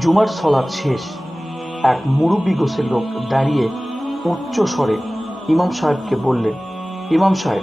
জুমার সলাৎ শেষ। এক মুরব্বী গোছের লোক দাঁড়িয়ে উচ্চ স্বরে ইমাম সাহেবকে বললেন, ইমাম সাহেব,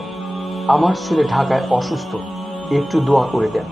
আমার ছেলে ঢাকায় অসুস্থ, একটু দোয়া করে দেন।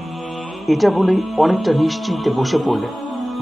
এটা বলেই অনেকটা নিশ্চিন্তে বসে পড়লেন,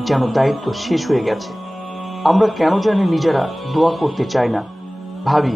যেন দায়িত্ব শেষ হয়ে গেছে। আমরা কেন জানি নিজেরা দোয়া করতে চাই না। ভাবি,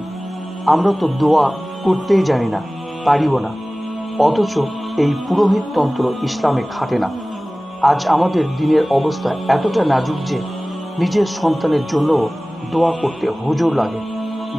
আমরা তো দোয়া করতেই জানি না পারিও না। অথচ এই পুরোহিততন্ত্র ইসলামে খাটে না। আজ আমাদের দিনের অবস্থা এতটা নাজুক যে নিজের সন্তানের জন্যও দোয়া করতে হুজুর লাগে,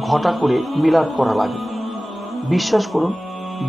ঘটা করে মিলাদ করা লাগে। বিশ্বাস করুন,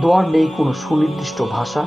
দোয়ার নেই কোনো সুনির্দিষ্ট ভাষা,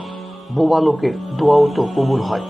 বোবা লোকের দোয়াও তো কবুল হয়।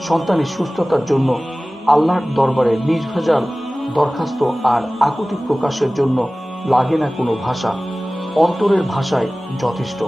সন্তানের সুস্থতার জন্য আল্লাহর দরবারে নির্ভেজাল দরখাস্ত আর আকুতি প্রকাশের জন্য লাগে না কোনো ভাষা। অন্তরের ভাষায় যথেষ্ট।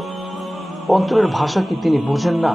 অন্তরের ভাষা কি তিনি বোঝেন না?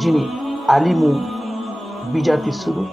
যিনি আলিমু বিজাতি সুদু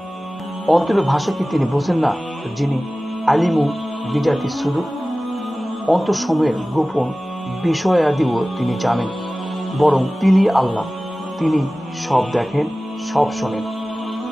অন্তরের ভাষা কি তিনি বোঝেন না, যিনি আলিমু বিজাতি সুদু অন্তঃসময়ের গোপন বিষয়াদিও তিনি জানেন, বরং তিনি আল্লাহ। তিনি সব দেখেন, সব শোনেন।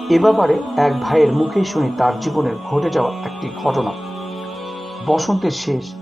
এ ব্যাপারে এক ভাইয়ের মুখেই শুনি তার জীবনের ঘটে যাওয়া একটি ঘটনা। বসন্তের শেষ,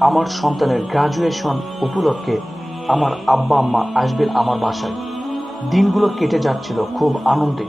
আমার সন্তানের গ্রাজুয়েশন উপলক্ষে আমার আব্বা আম্মা আসবেন আমার বাসায়। দিনগুলো কেটে যাচ্ছিল খুব আনন্দে।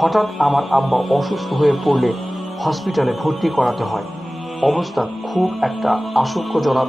হঠাৎ আমার আব্বা অসুস্থ হয়ে পড়লে হসপিটালে ভর্তি করাতে হয়। অবস্থা খুব একটা আশঙ্কজনক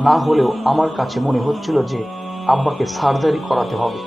না হলেও আমার কাছে মনে হচ্ছিল যে আব্বাকে সার্জারি করাতে হবে।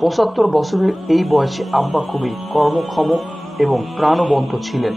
পঁচাত্তর বছরের এই বয়সে আব্বা খুবই কর্মক্ষম এবং প্রাণবন্ত ছিলেন।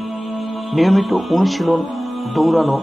নিয়মিত অনুশীলন, দৌড়ানো,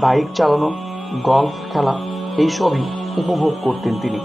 বাইক চালানো, গল্ফ খেলা, এইসবই উপভোগ করতেন তিনি।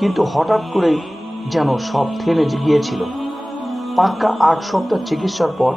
কিন্তু হঠাৎ করেই যেন সব থেমে গিয়েছিল। পাক্কা আট সপ্তাহ চিকিৎসার পর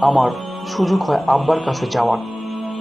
আমার সুযোগ হয় আব্বার কাছে যাওয়ার।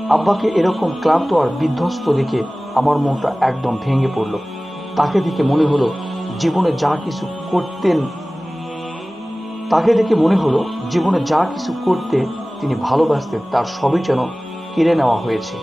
আব্বাকে এরকম ক্লান্ত আর বিধ্বস্ত দেখে আমার মনটা একদম ভেঙে পড়ল। তাকে দেখে মনে হলো, জীবনে যা কিছু করতেন তাকে দেখে মনে হলো, জীবনে যা কিছু করতে তিনি ভালোবাসতেন, তার সবই যেন কেড়ে নেওয়া হয়েছে।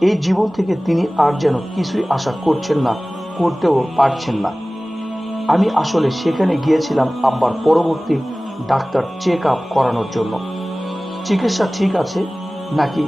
এই জীবন থেকে তিনি আর যেন কিছুই আশা করছেন না, করতেও পারছেন না। আমি আসলে সেখানে গিয়েছিলাম আব্বার পরবর্তী ডাক্তার চেক আপ করানোর জন্য। চিকিৎসা ঠিক আছে নাকি?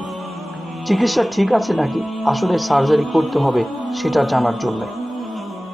চিকিৎসা ঠিক আছে নাকি? আসলে সার্জারি করতে হবে সেটা জানার জন্য।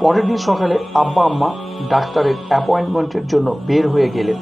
পরের দিন সকালে আব্বা আম্মা ডাক্তারের অ্যাপয়েন্টমেন্টের জন্য বের হয়ে গেলেন।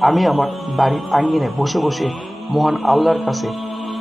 আমি আমার বাড়ির আঙ্গিনে বসে বসে মহান আল্লাহর কাছে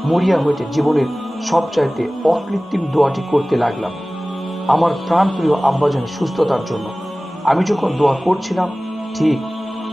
মরিয়া হয়েছে জীবনের সবচাইতে অকৃত্রিম দোয়াটি করতে লাগলাম। আমার প্রাণপ্রিয় আব্বাজানের সুস্থতার জন্য। আমি যখন দোয়া করছিলাম, ঠিক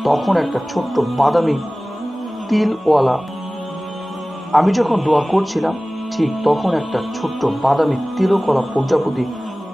তখন একটা ছোট্ট বাদামি তিলওয়ালা। আমি যখন দোয়া করছিলাম, ঠিক তখন একটা ছোট্ট বাদামি তিলকলা প্রজাপতি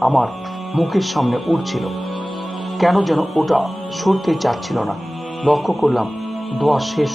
আমার মুখের সামনে উঠছিল কেন যেন ওটা সরতেই চাচ্ছিল না। লক্ষ্য করলাম, দোয়া শেষ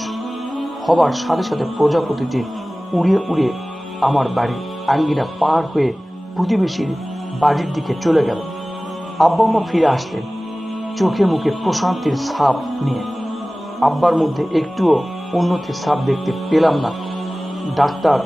হবার সাথে সাথে প্রজাপতিটি উড়িয়ে উড়িয়ে আমার বাড়ির আঙ্গিনা পার হয়ে প্রতিবেশীর বাড়ির দিকে চলে গেল। আব্বা আম্মা ফিরে আসলেন। চোখে মুখে প্রশান্তির ছাপ নিয়ে। আব্বার মধ্যে একটুও উন্নতির ছাপ দেখতে পেলাম না। ডাক্তার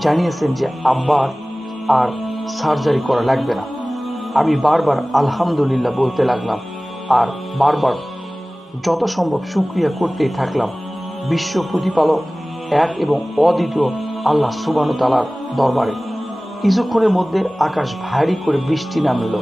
জানিয়েছেন যে আব্বার আর সার্জারি করা লাগবে না। আমি বারবার আলহামদুলিল্লাহ বলতে লাগলাম আর বারবার যত সম্ভব সুক্রিয়া করতেই থাকলাম। বিশ্ব প্রতিপালক এক এবং অদ্বিতীয় আল্লাহ সুবানু তালার দরবারে। কিছুক্ষণের মধ্যে আকাশ ভারী করে বৃষ্টি নামল।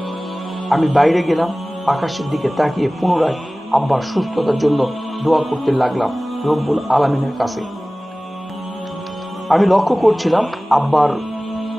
আমি বাইরে গেলাম আকাশের দিকে তাকিয়ে পুনরায় আব্বার সুস্থতার জন্য দোয়া করতে লাগলাম রব্বুল আলমিনের কাছে। আমি লক্ষ্য করছিলাম আব্বার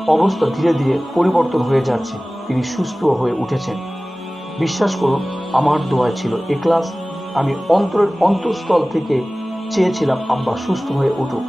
অবস্থা ধীরে ধীরে পরিবর্তন হয়ে যাচ্ছে। তিনি সুস্থ হয়ে উঠেছেন। বিশ্বাস করুন, আমার দোয়ায় ছিল এক্লাস আমি অন্তরের অন্তঃস্থল থেকে চেয়েছিলাম আব্বা সুস্থ হয়ে উঠুক।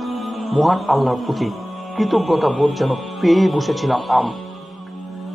মহান আল্লাহর প্রতি কৃতজ্ঞতা বোধ যেন পেয়ে বসেছিলাম আম।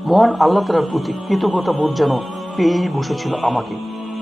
মহান আল্লাহ তালার প্রতি কৃতজ্ঞতা বোধ যেন পেয়েই বসেছিল আমাকে।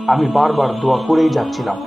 আমি বারবার দোয়া করেই যাচ্ছিলাম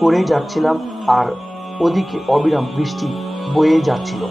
করেই যাচ্ছিলাম আর ওদিকে অবিরাম বৃষ্টি বয়ে যাচ্ছিল।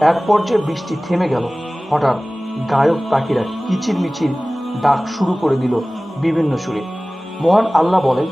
এক পর্যায়ে বৃষ্টি থেমে গেল। হঠাৎ গায়ক পাখিরা কিচির মিচির ডাক শুরু করে দিল বিভিন্ন সুরে। মহান আল্লাহ বলেন,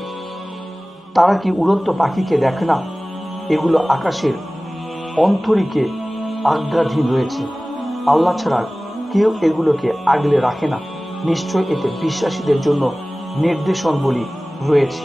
তারা কি উড়ন্ত পাখিকে দেখে না? এগুলো আকাশের অন্তরীকে আজ্ঞাধীন রয়েছে। আল্লাহ ছাড়া কেউ এগুলোকে আগলে রাখে না। নিশ্চয় এতে বিশ্বাসীদের জন্য নির্দেশন বলি রয়েছে।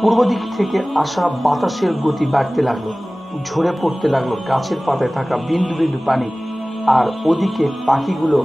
পূর্ব দিক থেকে আসা বাতাসের গতি বাড়তে লাগল, ঝরে পড়তে লাগল, গাছের পাতায় থাকা বিন্দু বিন্দু পানি, আর ওদিকে পাখিগুলো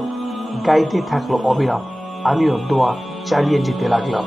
গাইতে থাকল অবিরাম। আমিও দোয়া চালিয়ে যেতে লাগলাম।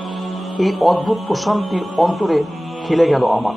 এই অদ্ভুত প্রশান্তির অন্তরে খেলে গেল আমার।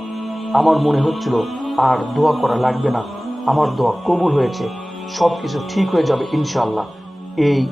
আমার মনে হচ্ছিল, আর দোয়া করা লাগবে না। আমার দোয়া কবুল হয়েছে। সব কিছু ঠিক হয়ে যাবে ইনশাল্লাহ এই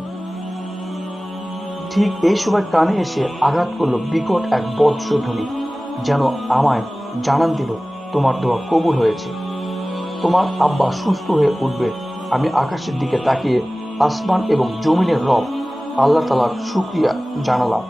ঠিক এই সময় কানে এসে আঘাত করল বিকট এক বজ্রধ্বনি, যেন আমায় জানান দিল, তোমার দোয়া কবুল হয়েছে। তোমার আব্বা সুস্থ হয়ে উঠবে। আমি আকাশের দিকে তাকিয়ে আসমান এবং জমিনের রব আল্লাহ তালার শুক্রিয়া জানালাম।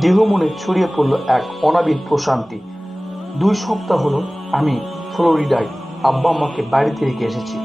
দেহ মনে ছড়িয়ে পড়ল এক অনাবিল প্রশান্তি। দুই সপ্তাহ হলো আমি ফ্লোরিডায় আব্বা আম্মাকে বাড়িতে রেখে এসেছি।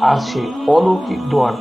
আজ সেই অলৌকিক দোয়ার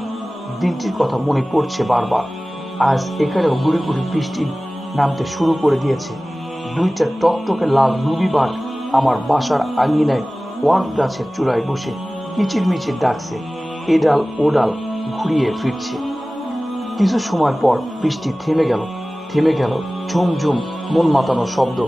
দিনটির কথা মনে পড়ছে বারবার। আজ এখানেও গুড়ি গুড়ি বৃষ্টি নামতে শুরু করে দিয়েছে। দুইটা টকটকে লাল রুবিবার আমার বাসার আঙ্গিনায় ওয়ান গাছের চূড়ায় বসে কিচির মিচির ডাকছে এডাল ওডাল ঘুরিয়ে ফিরছে। কিছু সময় পর বৃষ্টি থেমে গেল থেমে গেল ঝুম ঝুম মন মাতানো শব্দ,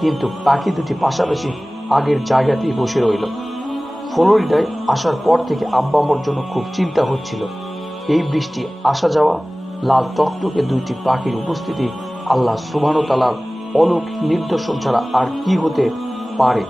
কিন্তু পাখি দুটি পাশাপাশি আগের জায়গাতেই বসে রইল। ফ্লোরিডায় আসার পর থেকে আব্বা আমার জন্য খুব চিন্তা হচ্ছিল। এই বৃষ্টি আসা যাওয়া লাল টকটকে দুইটি পাখির উপস্থিতি আল্লাহ সুবাহ তালার অলৌকিক নির্দর্শন ছাড়া আর কি হতে পারে?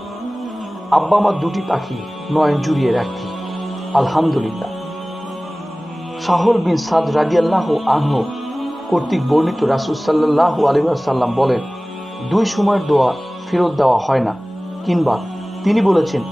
আব্বা আমার দুটি পাখি, নয়ন জুড়িয়ে রাখি আলহামদুলিল্লাহ। সাহল বিন সাদ রাদিয়াল্লাহ আনহু কর্তৃক বর্ণিত রাসুল সাল্লাহ আলিমাসাল্লাম বলেন, দুই সময়ের দোয়া ফেরত দেওয়া হয় না, কিংবা তিনি বলেছেন,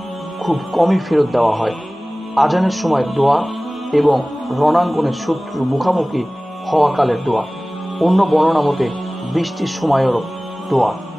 খুব কমই ফেরত দেওয়া হয়। আজানের সময় দোয়া এবং রণাঙ্গনের শত্রু মুখামুখি হওয়াকালের দোয়া। অন্য বর্ণনা মতে বৃষ্টির সময়েরও দোয়া।